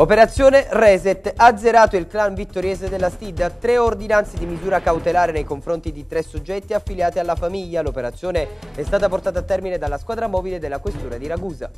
Operazione Reset, azzerato il clan vittoriese della Stid, tre ordinanze di misura cautelare nei confronti di tre soggetti affiliati alla famiglia. L'operazione è stata portata a termine dalla squadra mobile della questura di Ragusa.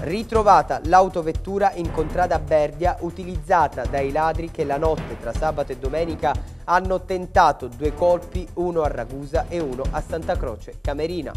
Ritrovata l'autovettura in contrada Berdia utilizzata dai ladri che la notte tra sabato e domenica hanno tentato due colpi, uno a Ragusa e uno a Santa Croce Camerina.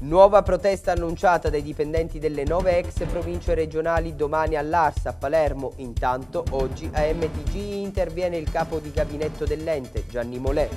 Nuova protesta annunciata dai dipendenti delle nove ex province regionali domani all'Ars a Palermo. Intanto oggi a MTG interviene il capo di gabinetto dell'ente, Gianni Molè.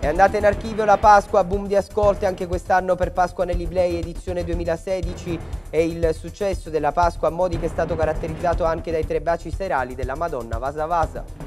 È andata in archivio la Pasqua, boom di ascolti anche quest'anno per Pasqua Play edizione 2016 e il successo della Pasqua a modi che è stato caratterizzato anche dai tre baci serali della Madonna Vasa Vasa.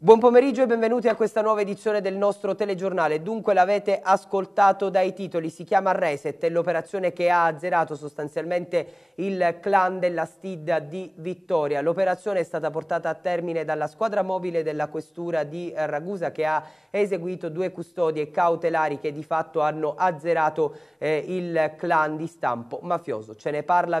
Buon pomeriggio e benvenuti a questa nuova edizione del nostro telegiornale. Dunque l'avete ascoltato dai titoli, si chiama Reset, è l'operazione che ha azzerato sostanzialmente il clan della Stid di Vittoria. L'operazione è stata portata a termine dalla squadra mobile della questura di Ragusa che ha eseguito due custodie cautelari che di fatto hanno azzerato eh, il clan di stampo mafioso. Ce ne parla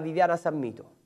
Viviana Sammito.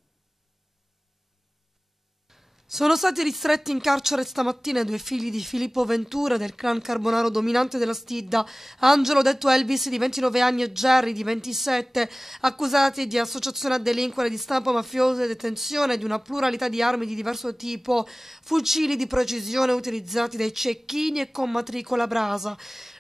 Sono stati ristretti in carcere stamattina i due figli di Filippo Ventura del clan carbonaro dominante della Stidda, Angelo detto Elvis di 29 anni e Jerry di 27, accusati di associazione a delinquere di stampo mafioso e detenzione di una pluralità di armi di diverso tipo, fucili di precisione utilizzati dai cecchini e con matricola brasa.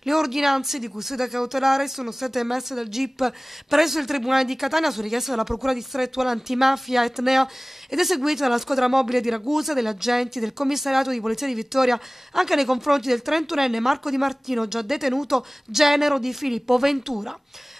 Le ordinanze di custodia cautelare sono state emesse dal GIP presso il Tribunale di Catania su richiesta della Procura distrettuale antimafia Etnea ed eseguite dalla squadra mobile di Ragusa, degli agenti del commissariato di polizia di Vittoria anche nei confronti del 31enne Marco Di Martino già detenuto genero di Filippo Ventura.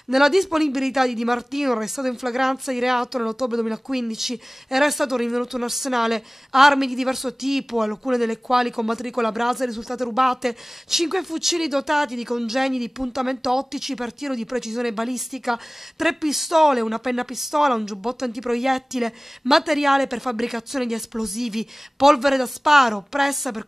Nella disponibilità di Di Martino, arrestato in flagranza di reato nell'ottobre 2015, era stato rinvenuto un arsenale, armi di diverso tipo, alcune delle quali con matricola brasa risultate rubate, cinque fucili dotati di congegni di puntamento ottici per tiro di precisione balistica, tre pistole, una penna pistola, un giubbotto antiproiettile, materiale per fabbricazione di esplosivi, polvere da sparo, pressa per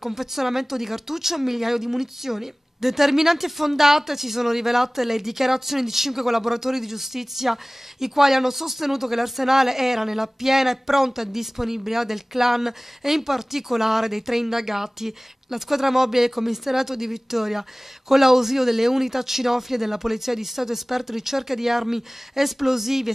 confezionamento di cartucce e un migliaio di munizioni. Determinanti e fondate si sono rivelate le dichiarazioni di cinque collaboratori di giustizia, i quali hanno sostenuto che l'arsenale era nella piena e pronta disponibilità del clan e in particolare dei tre indagati la squadra mobile del commissariato di Vittoria, con l'ausilio delle unità cinofile della Polizia di Stato esperto di ricerca di armi esplosivi e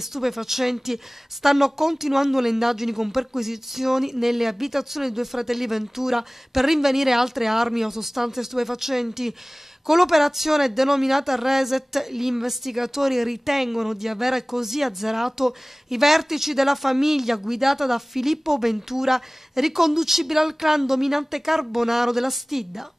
stupefacenti, stanno continuando le indagini con perquisizioni nelle abitazioni dei due fratelli Ventura per rinvenire altre armi o sostanze stupefacenti. Con l'operazione denominata Reset, gli investigatori ritengono di aver così azzerato i vertici della famiglia guidata da Filippo Ventura, riconducibile al clan dominante carbonaro della Stidda.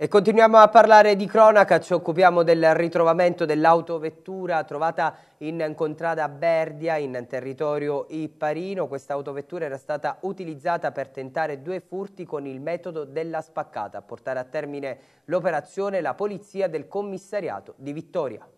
E continuiamo a parlare di cronaca, ci occupiamo del ritrovamento dell'autovettura trovata in contrada Berdia in territorio Ipparino. Questa autovettura era stata utilizzata per tentare due furti con il metodo della spaccata. A portare a termine l'operazione la polizia del commissariato di Vittoria.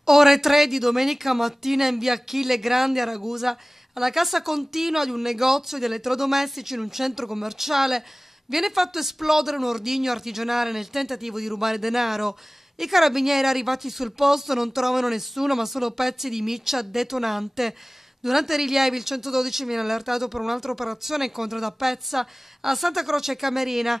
Ore 3 di domenica mattina in via Achille Grande a Ragusa alla cassa continua di un negozio di elettrodomestici in un centro commerciale viene fatto esplodere un ordigno artigianale nel tentativo di rubare denaro. I carabinieri arrivati sul posto non trovano nessuno ma solo pezzi di miccia detonante. Durante i rilievi il 112 viene allertato per un'altra operazione incontro da Pezza a Santa Croce Camerina.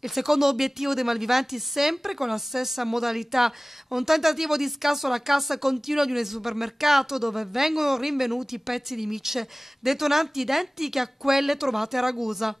Il secondo obiettivo dei malviventi sempre con la stessa modalità, un tentativo di scasso alla cassa continua di un supermercato dove vengono rinvenuti pezzi di micce detonanti identiche a quelle trovate a Ragusa.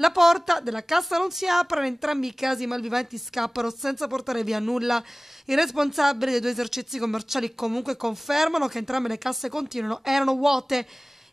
La porta della cassa non si apre, in entrambi i casi i malviventi scappano senza portare via nulla. I responsabili dei due esercizi commerciali comunque confermano che entrambe le casse continuano erano vuote.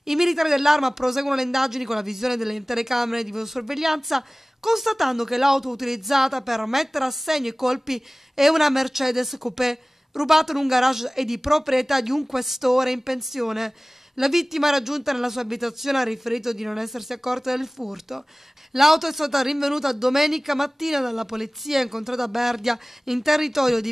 I militari dell'arma proseguono le indagini con la visione delle telecamere di videosorveglianza, constatando che l'auto utilizzata per mettere a segno i colpi è una Mercedes Coupé, rubata in un garage e di proprietà di un questore in pensione. La vittima raggiunta nella sua abitazione ha riferito di non essersi accorta del furto. L'auto è stata rinvenuta domenica mattina dalla polizia incontrata a Berdia in territorio di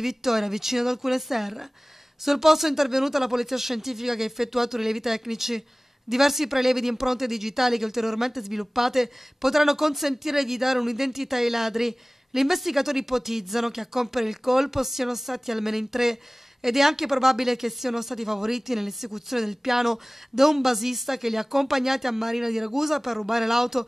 Vittoria vicino ad alcune serre. Sul posto è intervenuta la polizia scientifica che ha effettuato rilevi tecnici. Diversi prelevi di impronte digitali che ulteriormente sviluppate potranno consentire di dare un'identità ai ladri. Gli investigatori ipotizzano che a compiere il colpo siano stati almeno in tre ed è anche probabile che siano stati favoriti nell'esecuzione del piano da un basista che li ha accompagnati a Marina di Ragusa per rubare l'auto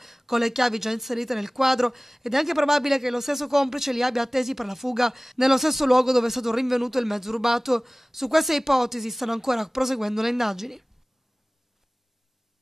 con le chiavi già inserite nel quadro ed è anche probabile che lo stesso complice li abbia attesi per la fuga nello stesso luogo dove è stato rinvenuto il mezzo rubato. Su queste ipotesi stanno ancora proseguendo le indagini.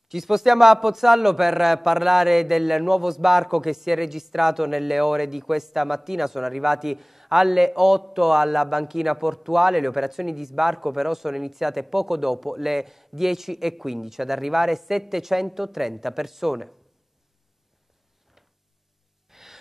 Ci spostiamo a Pozzallo per parlare del nuovo sbarco che si è registrato nelle ore di questa mattina. Sono arrivati alle 8 alla banchina portuale. Le operazioni di sbarco però sono iniziate poco dopo le 10.15 ad arrivare 730 persone.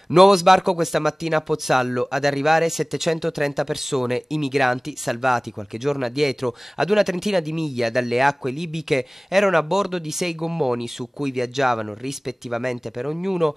Nuovo sbarco questa mattina a Pozzallo, ad arrivare 730 persone, i migranti salvati qualche giorno addietro ad una trentina di miglia dalle acque libiche erano a bordo di sei gommoni su cui viaggiavano rispettivamente per ognuno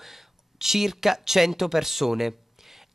circa 100 persone.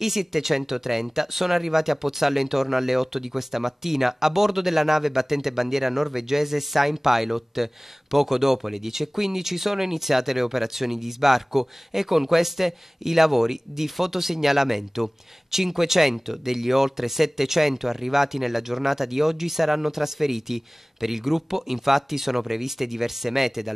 I 730 sono arrivati a Pozzallo intorno alle 8 di questa mattina a bordo della nave battente bandiera norvegese Sign Pilot. Poco dopo le 10.15 sono iniziate le operazioni di sbarco e con queste i lavori di fotosegnalamento. 500 degli oltre 700 arrivati nella giornata di oggi saranno trasferiti. Per il gruppo infatti sono previste diverse mete dal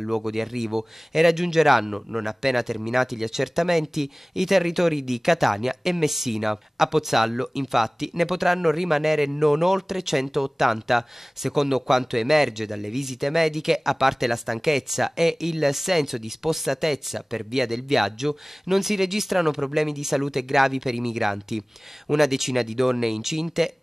luogo di arrivo e raggiungeranno, non appena terminati gli accertamenti, i territori di Catania e Messina. A Pozzallo, infatti, ne potranno rimanere non oltre 180. Secondo quanto emerge dalle visite mediche, a parte la stanchezza e il senso di spossatezza per via del viaggio, non si registrano problemi di salute gravi per i migranti. Una decina di donne incinte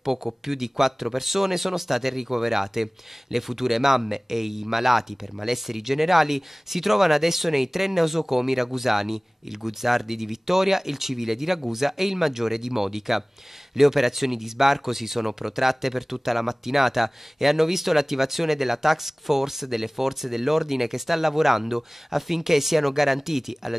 poco più di quattro persone sono state ricoverate. Le future mamme e i malati per malesseri generali si trovano adesso nei tre nosocomi ragusani, il Guzzardi di Vittoria, il Civile di Ragusa e il Maggiore di Modica. Le operazioni di sbarco si sono protratte per tutta la mattinata e hanno visto l'attivazione della task force delle forze dell'ordine che sta lavorando affinché siano garantiti alla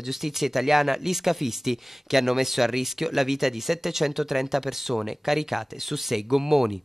giustizia italiana gli scafisti che hanno messo a rischio la vita di 730 persone caricate su sei gommoni.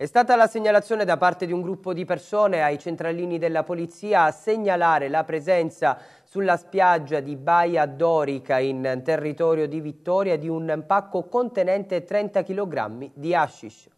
È stata la segnalazione da parte di un gruppo di persone ai centralini della polizia a segnalare la presenza sulla spiaggia di Baia Dorica in territorio di Vittoria di un pacco contenente 30 kg di hashish.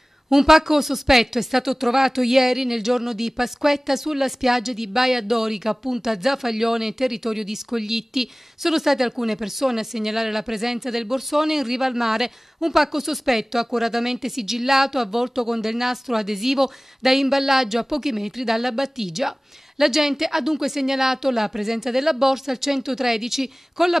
Un pacco sospetto è stato trovato ieri nel giorno di Pasquetta sulla spiaggia di Baia Dorica, punta Zafaglione, territorio di Scoglitti. Sono state alcune persone a segnalare la presenza del borsone in riva al mare, un pacco sospetto accuratamente sigillato, avvolto con del nastro adesivo da imballaggio a pochi metri dalla battigia. L'agente ha dunque segnalato la presenza della borsa al 113 con la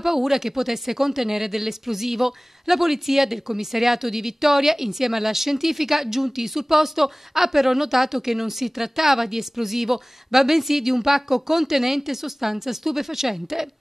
paura che potesse contenere dell'esplosivo. La polizia del commissariato di Vittoria, insieme alla scientifica giunti sul posto, ha però notato che non si trattava di esplosivo, ma bensì di un pacco contenente sostanza stupefacente.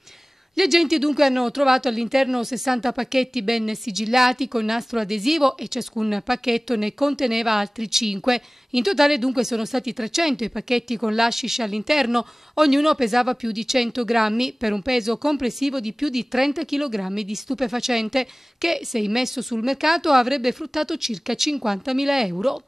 Gli agenti dunque hanno trovato all'interno 60 pacchetti ben sigillati con nastro adesivo e ciascun pacchetto ne conteneva altri 5. In totale dunque sono stati 300 i pacchetti con l'ashish all'interno, ognuno pesava più di 100 grammi per un peso complessivo di più di 30 kg di stupefacente che, se immesso sul mercato, avrebbe fruttato circa 50.000 euro.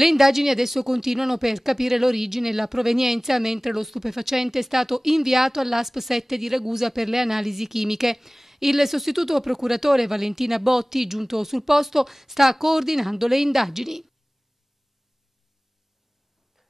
Le indagini adesso continuano per capire l'origine e la provenienza, mentre lo stupefacente è stato inviato all'ASP 7 di Ragusa per le analisi chimiche. Il sostituto procuratore Valentina Botti, giunto sul posto, sta coordinando le indagini.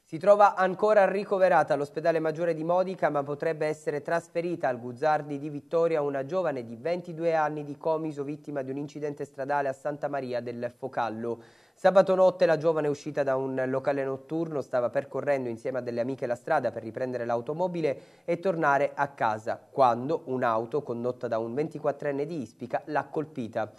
Si trova ancora ricoverata all'ospedale maggiore di Modica ma potrebbe essere trasferita al Guzzardi di Vittoria una giovane di 22 anni di Comiso vittima di un incidente stradale a Santa Maria del Focallo. Sabato notte la giovane uscita da un locale notturno stava percorrendo insieme a delle amiche la strada per riprendere l'automobile e tornare a casa, quando un'auto condotta da un 24enne di Ispica l'ha colpita.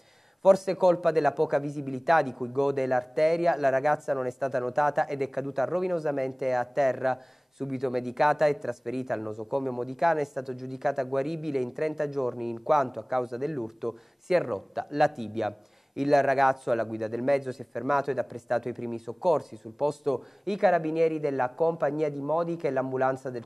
Forse colpa della poca visibilità di cui gode l'arteria, la ragazza non è stata notata ed è caduta rovinosamente a terra. Subito medicata e trasferita al nosocomio modicano è stata giudicata guaribile in 30 giorni in quanto a causa dell'urto si è rotta la tibia. Il ragazzo alla guida del mezzo si è fermato ed ha prestato i primi soccorsi. Sul posto i carabinieri della compagnia di Modica e l'ambulanza del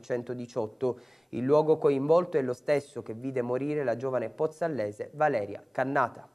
118. Il luogo coinvolto è lo stesso che vide morire la giovane pozzallese Valeria Cannata.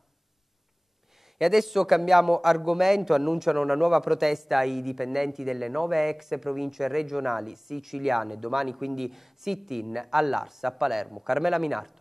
E adesso cambiamo argomento, annunciano una nuova protesta i dipendenti delle nove ex province regionali siciliane, domani quindi sit-in all'Arsa a Palermo. Carmela Minardo.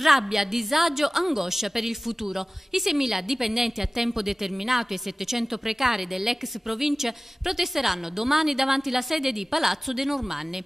Rabbia, disagio, angoscia per il futuro. I 6.000 dipendenti a tempo determinato e i 700 precari dell'ex province protesteranno domani davanti alla sede di Palazzo dei Normanni.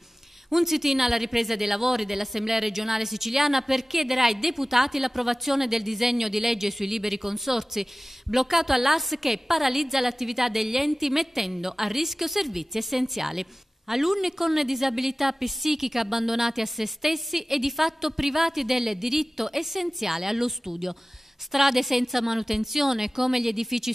Un sit-in alla ripresa dei lavori dell'Assemblea regionale siciliana per chiedere ai deputati l'approvazione del disegno di legge sui liberi consorzi, bloccato all'AS che paralizza l'attività degli enti mettendo a rischio servizi essenziali. Alunni con disabilità psichica abbandonati a se stessi e di fatto privati del diritto essenziale allo studio. Strade senza manutenzione, come gli edifici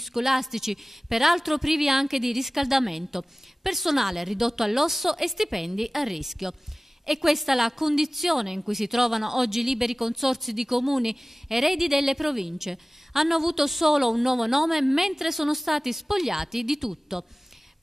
scolastici, peraltro privi anche di riscaldamento. Personale ridotto all'osso e stipendi a rischio. È questa la condizione in cui si trovano oggi liberi consorzi di comuni eredi delle province. Hanno avuto solo un nuovo nome mentre sono stati spogliati di tutto.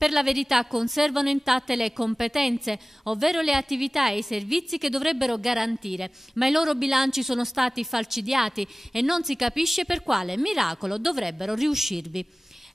Per la verità conservano intatte le competenze, ovvero le attività e i servizi che dovrebbero garantire, ma i loro bilanci sono stati falcidiati e non si capisce per quale miracolo dovrebbero riuscirvi.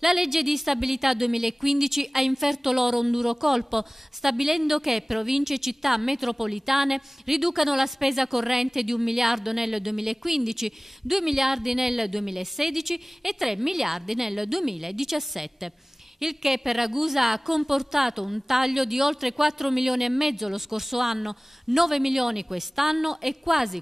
La legge di stabilità 2015 ha inferto loro un duro colpo, stabilendo che province e città metropolitane riducano la spesa corrente di un miliardo nel 2015, 2 miliardi nel 2016 e 3 miliardi nel 2017 il che per Ragusa ha comportato un taglio di oltre 4 milioni e mezzo lo scorso anno, 9 milioni quest'anno e quasi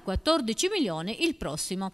14 milioni il prossimo.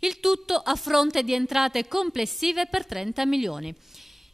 Il tutto a fronte di entrate complessive per 30 milioni.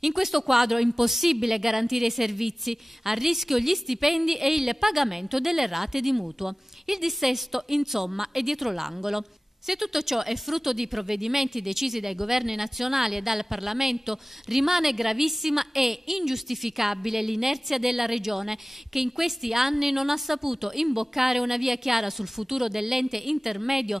In questo quadro è impossibile garantire i servizi, a rischio gli stipendi e il pagamento delle rate di mutuo. Il dissesto, insomma, è dietro l'angolo. Se tutto ciò è frutto di provvedimenti decisi dai governi nazionali e dal Parlamento, rimane gravissima e ingiustificabile l'inerzia della Regione, che in questi anni non ha saputo imboccare una via chiara sul futuro dell'ente intermedio,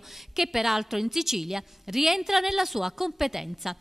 che peraltro in Sicilia rientra nella sua competenza.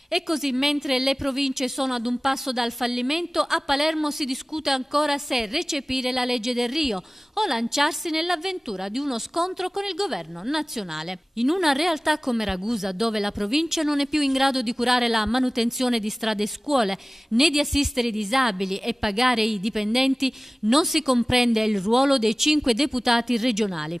E così, mentre le province sono ad un passo dal fallimento, a Palermo si discute ancora se recepire la legge del Rio o lanciarsi nell'avventura di uno scontro con il governo nazionale. In una realtà come Ragusa, dove la provincia non è più in grado di curare la manutenzione di strade e scuole, né di assistere i disabili e pagare i dipendenti, non si comprende il ruolo dei cinque deputati regionali.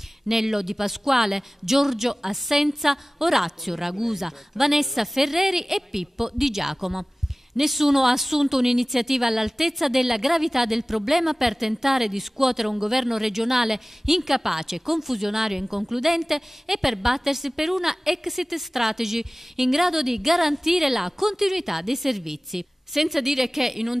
Nello Di Pasquale, Giorgio Assenza, Orazio Ragusa, Vanessa Ferreri e Pippo Di Giacomo. Nessuno ha assunto un'iniziativa all'altezza della gravità del problema per tentare di scuotere un governo regionale incapace, confusionario e inconcludente e per battersi per una exit strategy in grado di garantire la continuità dei servizi. Senza dire che in un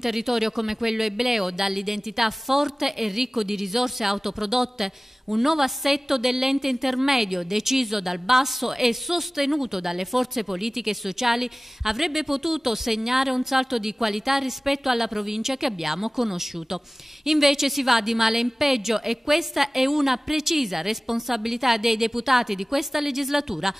territorio come quello ebleo, dall'identità forte e ricco di risorse autoprodotte, un nuovo assetto dell'ente intermedio, deciso dal basso e sostenuto dalle forze politiche e sociali, avrebbe potuto segnare un salto di qualità rispetto alla provincia che abbiamo conosciuto. Invece si va di male in peggio e questa è una precisa responsabilità dei deputati di questa legislatura,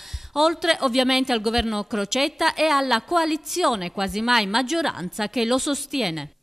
oltre ovviamente al governo Crocetta e alla coalizione quasi mai maggioranza che lo sostiene.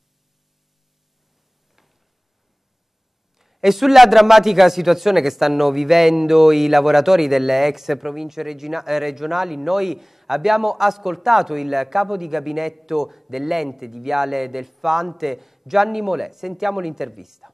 E sulla drammatica situazione che stanno vivendo i lavoratori delle ex province regionali, noi abbiamo ascoltato il capo di gabinetto dell'ente di Viale del Fante, Gianni Molè. Sentiamo l'intervista.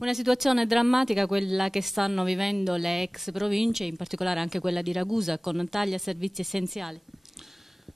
Una situazione drammatica quella che stanno vivendo le ex province, in particolare anche quella di Ragusa, con tagli a servizi essenziali.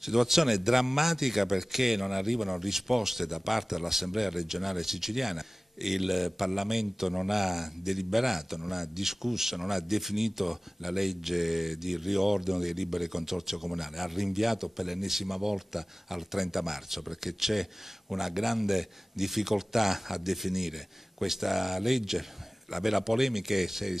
Situazione drammatica perché non arrivano risposte da parte dell'Assemblea regionale siciliana. Il Parlamento non ha deliberato, non ha discusso, non ha definito la legge di riordino dei liberi consorzio comunali, ha rinviato per l'ennesima volta al 30 marzo perché c'è una grande difficoltà a definire questa legge la vera polemica è se il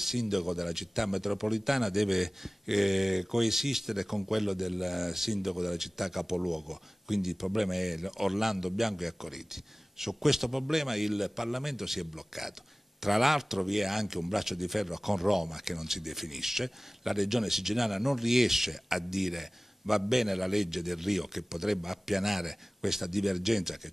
sindaco della città metropolitana deve eh, coesistere con quello del sindaco della città capoluogo, quindi il problema è Orlando Bianco e Accoriti. Su questo problema il Parlamento si è bloccato. Tra l'altro vi è anche un braccio di ferro con Roma che non si definisce, la regione siciliana non riesce a dire va bene la legge del Rio che potrebbe appianare questa divergenza che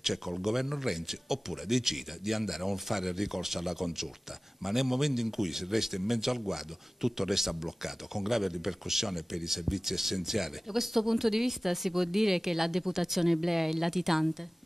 c'è col governo Renzi oppure decide di andare a fare ricorso alla consulta, ma nel momento in cui si resta in mezzo al guado tutto resta bloccato con grave ripercussione per i servizi essenziali. Da questo punto di vista si può dire che la deputazione Blea è latitante?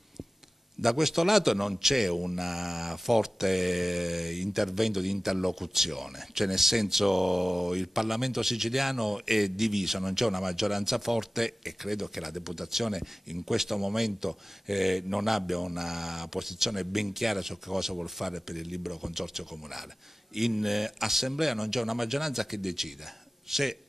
Da questo lato non c'è un forte intervento di interlocuzione, cioè nel senso il Parlamento siciliano è diviso, non c'è una maggioranza forte e credo che la deputazione in questo momento eh, non abbia una posizione ben chiara su cosa vuol fare per il libero consorzio comunale. In eh, assemblea non c'è una maggioranza che decide se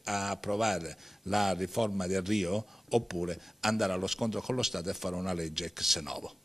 approvare la riforma del Rio oppure andare allo scontro con lo Stato e fare una legge ex novo.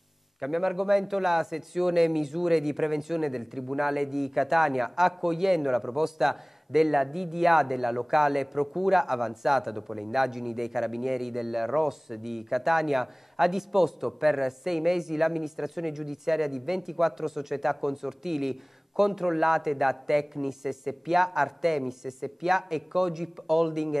Cambiamo argomento, la sezione misure di prevenzione del Tribunale di Catania, accogliendo la proposta della DDA della locale procura avanzata dopo le indagini dei carabinieri del ROS di Catania, ha disposto per sei mesi l'amministrazione giudiziaria di 24 società consortili controllate da Tecnis SPA, Artemis SPA e Cogip Holding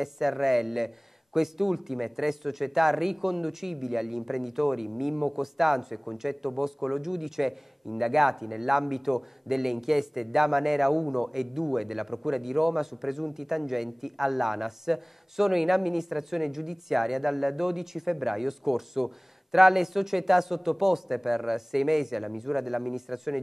SRL Quest'ultime tre società riconducibili agli imprenditori Mimmo Costanzo e Concetto Boscolo Giudice, indagati nell'ambito delle inchieste da Manera 1 e 2 della Procura di Roma su presunti tangenti all'ANAS, sono in amministrazione giudiziaria dal 12 febbraio scorso. Tra le società sottoposte per sei mesi alla misura dell'amministrazione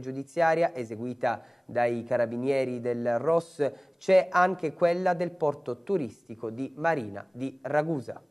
giudiziaria eseguita dai carabinieri del ROS c'è anche quella del porto turistico di Marina di Ragusa.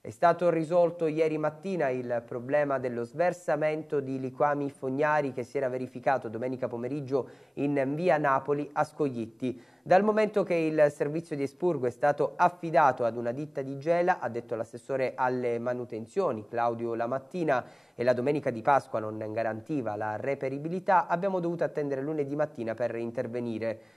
È stato risolto ieri mattina il problema dello sversamento di liquami fognari che si era verificato domenica pomeriggio in via Napoli a Scoglitti. Dal momento che il servizio di espurgo è stato affidato ad una ditta di Gela, ha detto l'assessore alle manutenzioni Claudio Lamattina, e la domenica di Pasqua non garantiva la reperibilità, abbiamo dovuto attendere lunedì mattina per intervenire.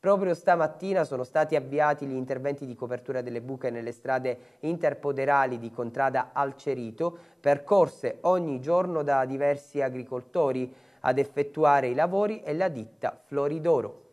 Proprio stamattina sono stati avviati gli interventi di copertura delle buche nelle strade interpoderali di Contrada Alcerito, percorse ogni giorno da diversi agricoltori ad effettuare i lavori e la ditta Floridoro.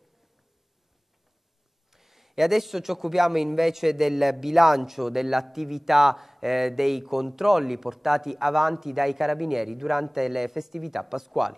E adesso ci occupiamo invece del bilancio dell'attività eh, dei controlli portati avanti dai carabinieri durante le festività pasquali.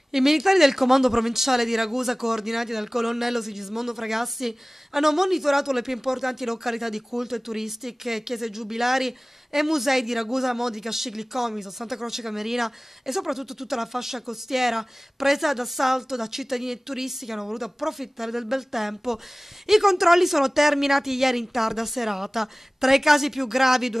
I militari del comando provinciale di Ragusa, coordinati dal colonnello Sigismondo Fragassi, hanno monitorato le più importanti località di culto e turistiche, chiese giubilari e musei di Ragusa, Modica, Scigli Comiso, Santa Croce Camerina e soprattutto tutta la fascia costiera, presa d'assalto da cittadini e turisti che hanno voluto approfittare del bel tempo. I controlli sono terminati ieri in tarda serata. Tra i casi più gravi, due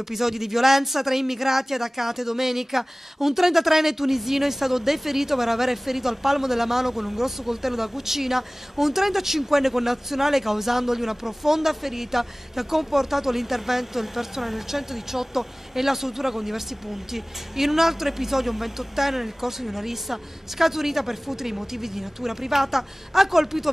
episodi di violenza, tre immigrati ad Acate domenica. Un 33enne tunisino è stato deferito per aver ferito al palmo della mano con un grosso coltello da cucina un 35enne connazionale causandogli una profonda ferita che ha comportato l'intervento del personale del 118 morto e la sutura con diversi punti. In un altro episodio, un 28enne nel corso di una rissa scaturita per futili motivi di natura privata ha colpito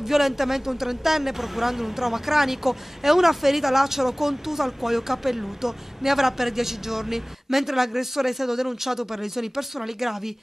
violentemente un trentenne procurando un trauma cranico e una ferita lacero contusa al cuoio capelluto. Ne avrà per dieci giorni, mentre l'aggressore è stato denunciato per lesioni personali gravi.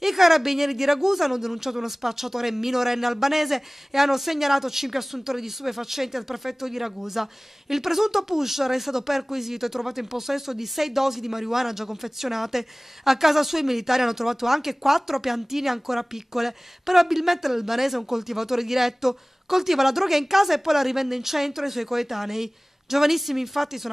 I carabinieri di Ragusa hanno denunciato uno spacciatore minorenne albanese e hanno segnalato cinque assuntori di stupefacenti al prefetto di Ragusa. Il presunto pusher è stato perquisito e trovato in possesso di sei dosi di marijuana già confezionate. A casa sua i militari hanno trovato anche quattro piantine ancora piccole. Probabilmente l'albanese è un coltivatore diretto. Coltiva la droga in casa e poi la rivende in centro ai suoi coetanei. Giovanissimi infatti sono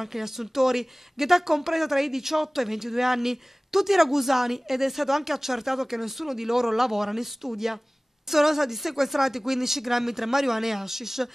anche gli assuntori, di età compresa tra i 18 e i 22 anni, tutti ragusani ed è stato anche accertato che nessuno di loro lavora né studia. Sono stati sequestrati 15 grammi tra marijuana e hashish.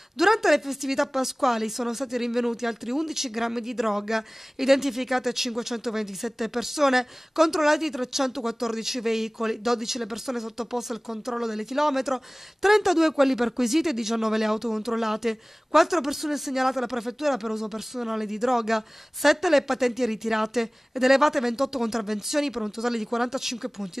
Durante le festività pasquali sono stati rinvenuti altri 11 grammi di droga, identificate 527 persone, controllati 314 veicoli, 12 le persone sottoposte al controllo dell'etilometro, 32 quelli perquisiti e 19 le auto controllate, 4 persone segnalate alla prefettura per uso personale di droga, 7 le patenti ritirate ed elevate 28 contravvenzioni per un totale di 45 punti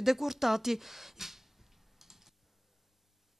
decurtati.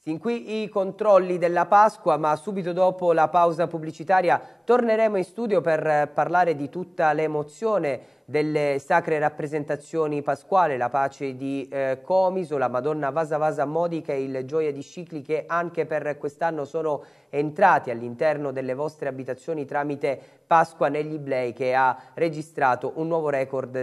Sin qui i controlli della Pasqua, ma subito dopo la pausa pubblicitaria torneremo in studio per parlare di tutta l'emozione delle sacre rappresentazioni pasquali, la pace di eh, Comiso, la Madonna Vasa Vasa Modica e il Gioia di Scicli che anche per quest'anno sono entrati all'interno delle vostre abitazioni tramite Pasqua negli Iblei che ha registrato un nuovo record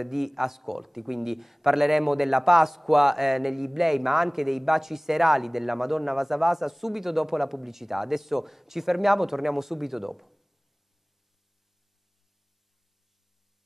di ascolti. Quindi parleremo della Pasqua eh, negli Iblei ma anche dei baci serali della Madonna Vasa Vasa subito dopo la pubblicità. Adesso ci fermiamo, torniamo subito dopo.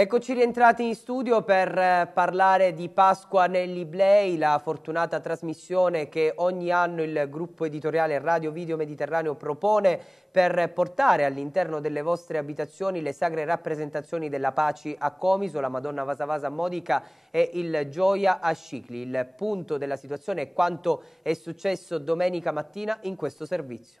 Eccoci rientrati in studio per eh, parlare di Pasqua negli Blay, la fortunata trasmissione che ogni anno il gruppo editoriale Radio Video Mediterraneo propone per portare all'interno delle vostre abitazioni le sagre rappresentazioni della pace a Comiso, la Madonna Vasavasa Modica e il Gioia a Scicli. Il punto della situazione è quanto è successo domenica mattina in questo servizio.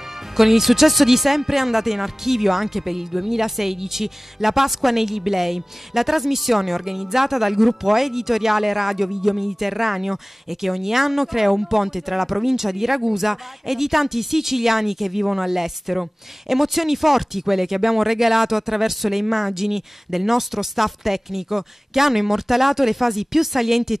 Con il successo di sempre è andata in archivio anche per il 2016 La Pasqua negli Iblei, la trasmissione organizzata dal gruppo editoriale Radio Video Mediterraneo e che ogni anno crea un ponte tra la provincia di Ragusa e di tanti siciliani che vivono all'estero. Emozioni forti quelle che abbiamo regalato attraverso le immagini del nostro staff tecnico che hanno immortalato le fasi più salienti e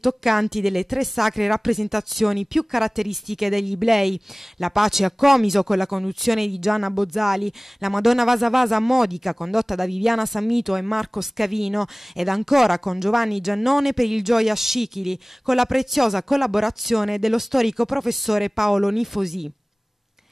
toccanti delle tre sacre rappresentazioni più caratteristiche degli Iblei, la pace a Comiso con la conduzione produzione di Gianna Bozzali, La Madonna Vasa Vasa Modica condotta da Viviana Sammito e Marco Scavino ed ancora con Giovanni Giannone per il Gioia Scicili con la preziosa collaborazione dello storico professore Paolo Nifosi.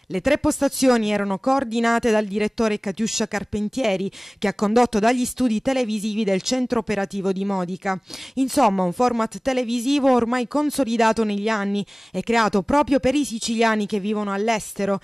Le tre postazioni erano coordinate dal direttore Catiuscia Carpentieri, che ha condotto dagli studi televisivi del centro operativo di Modica. Insomma, un format televisivo ormai consolidato negli anni e creato proprio per i siciliani che vivono all'estero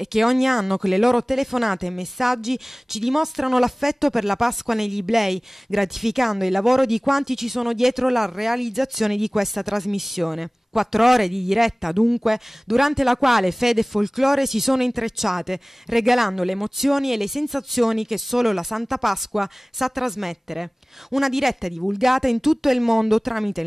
e che ogni anno con le loro telefonate e messaggi ci dimostrano l'affetto per la Pasqua negli Iblei, gratificando il lavoro di quanti ci sono dietro la realizzazione di questa trasmissione. Quattro ore di diretta, dunque, durante la quale fede e folklore si sono intrecciate, regalando le emozioni e le sensazioni che solo la Santa Pasqua sa trasmettere. Una diretta divulgata in tutto il mondo tramite il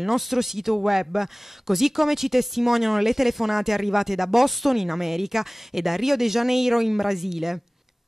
nostro sito web, così come ci testimoniano le telefonate arrivate da Boston in America e da Rio de Janeiro in Brasile.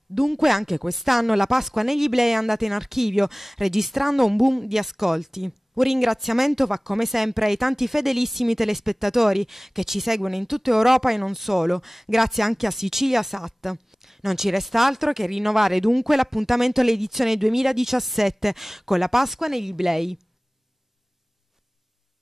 Dunque anche quest'anno la Pasqua negli Iblei è andata in archivio, registrando un boom di ascolti. Un ringraziamento va come sempre ai tanti fedelissimi telespettatori che ci seguono in tutta Europa e non solo, grazie anche a Sicilia Sat. Non ci resta altro che rinnovare dunque l'appuntamento all'edizione 2017 con la Pasqua negli Iblei.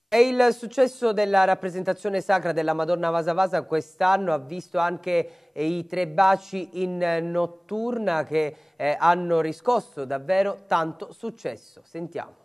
E il successo della rappresentazione sacra della Madonna Vasa Vasa quest'anno ha visto anche eh, i tre baci in notturna che eh, hanno riscosso davvero tanto successo. Sentiamo.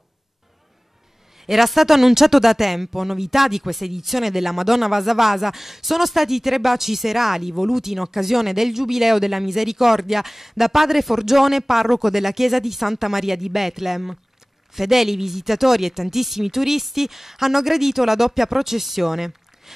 Era stato annunciato da tempo, novità di questa edizione della Madonna Vasa Vasa sono stati i tre baci serali voluti in occasione del Giubileo della Misericordia da padre Forgione, parroco della chiesa di Santa Maria di Betlem. Fedeli visitatori e tantissimi turisti hanno gradito la doppia processione.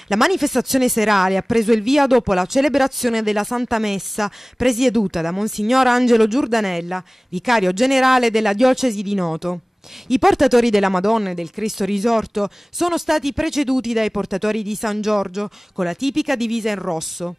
La manifestazione serale ha preso il via dopo la celebrazione della Santa Messa, presieduta da Monsignor Angelo Giordanella, vicario generale della diocesi di Noto. I portatori della Madonna e del Cristo risorto sono stati preceduti dai portatori di San Giorgio con la tipica divisa in rosso.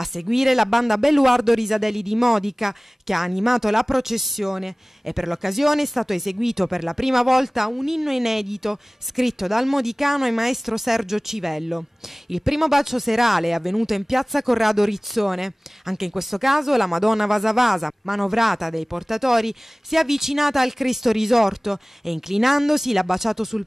A seguire la banda Belluardo Risadelli di Modica, che ha animato la processione e per l'occasione è stato eseguito per la prima volta un inno inedito scritto dal modicano e maestro Sergio Civello. Il primo bacio serale è avvenuto in piazza Corrado Rizzone. Anche in questo caso la Madonna Vasa Vasa, manovrata dai portatori, si è avvicinata al Cristo risorto e inclinandosi l'ha baciato sul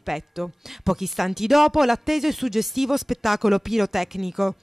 petto. Pochi istanti dopo l'atteso e suggestivo spettacolo pirotecnico.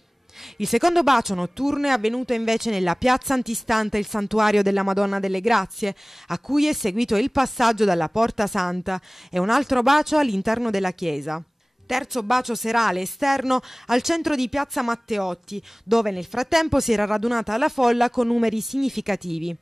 Il secondo bacio notturno è avvenuto invece nella piazza antistante il santuario della Madonna delle Grazie, a cui è seguito il passaggio dalla Porta Santa e un altro bacio all'interno della chiesa. Terzo bacio serale esterno al centro di piazza Matteotti, dove nel frattempo si era radunata la folla con numeri significativi.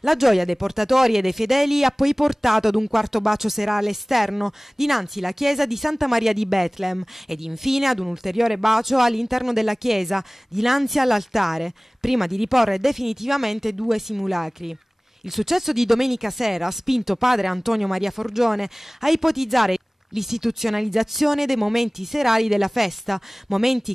La gioia dei portatori e dei fedeli ha poi portato ad un quarto bacio serale esterno dinanzi la chiesa di Santa Maria di Betlem ed infine ad un ulteriore bacio all'interno della chiesa dinanzi all'altare, prima di riporre definitivamente due simulacri. Il successo di domenica sera ha spinto padre Antonio Maria Forgione a ipotizzare l'istituzionalizzazione dei momenti serali della festa, momenti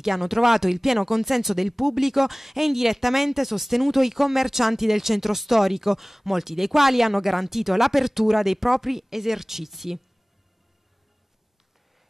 che hanno trovato il pieno consenso del pubblico e indirettamente sostenuto i commercianti del centro storico, molti dei quali hanno garantito l'apertura dei propri esercizi.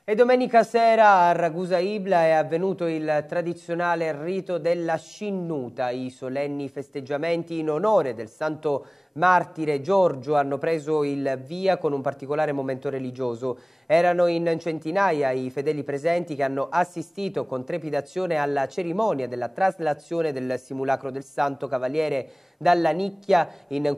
E domenica sera a Ragusa Ibla è avvenuto il tradizionale rito della Scinnuta. I solenni festeggiamenti in onore del santo martire Giorgio hanno preso il via con un particolare momento religioso. Erano in centinaia i fedeli presenti che hanno assistito con trepidazione alla cerimonia della traslazione del simulacro del Santo Cavaliere dalla nicchia in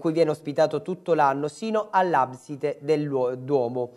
cui viene ospitato tutto l'anno sino all'abside del Duomo.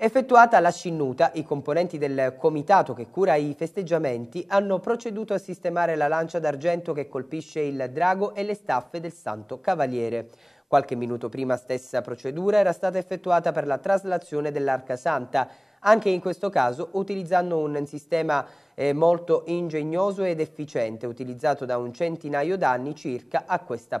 Effettuata la scinnuta, i componenti del comitato che cura i festeggiamenti hanno proceduto a sistemare la lancia d'argento che colpisce il drago e le staffe del Santo Cavaliere. Qualche minuto prima stessa procedura era stata effettuata per la traslazione dell'Arca Santa, anche in questo caso utilizzando un sistema eh, molto ingegnoso ed efficiente, utilizzato da un centinaio d'anni circa a questa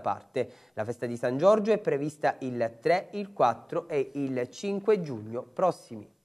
parte. La festa di San Giorgio è prevista il 3, il 4 e il 5 giugno prossimi.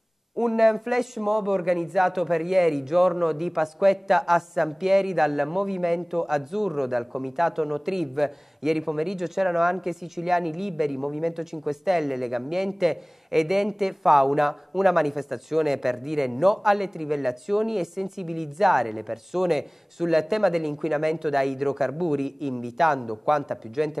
Un flash mob organizzato per ieri, giorno di Pasquetta a San Pieri dal Movimento Azzurro, dal Comitato Notriv. Ieri pomeriggio c'erano anche Siciliani Liberi, Movimento 5 Stelle, Legambiente ed Ente Fauna, una manifestazione per dire no alle trivellazioni e sensibilizzare le persone sul tema dell'inquinamento da idrocarburi, invitando quanta più gente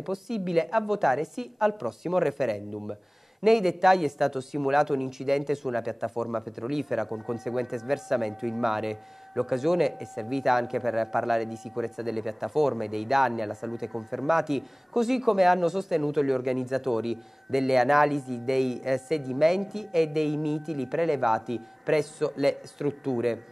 possibile a votare sì al prossimo referendum. Nei dettagli è stato simulato un incidente su una piattaforma petrolifera con conseguente sversamento in mare. L'occasione è servita anche per parlare di sicurezza delle piattaforme, dei danni alla salute confermati, così come hanno sostenuto gli organizzatori, delle analisi dei eh, sedimenti e dei mitili prelevati presso le strutture.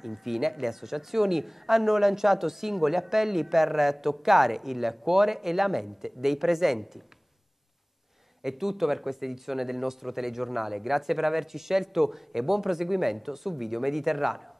Infine, le associazioni hanno lanciato singoli appelli per toccare il cuore e la mente dei presenti. È tutto per questa edizione del nostro telegiornale. Grazie per averci scelto e buon proseguimento su Video Mediterraneo.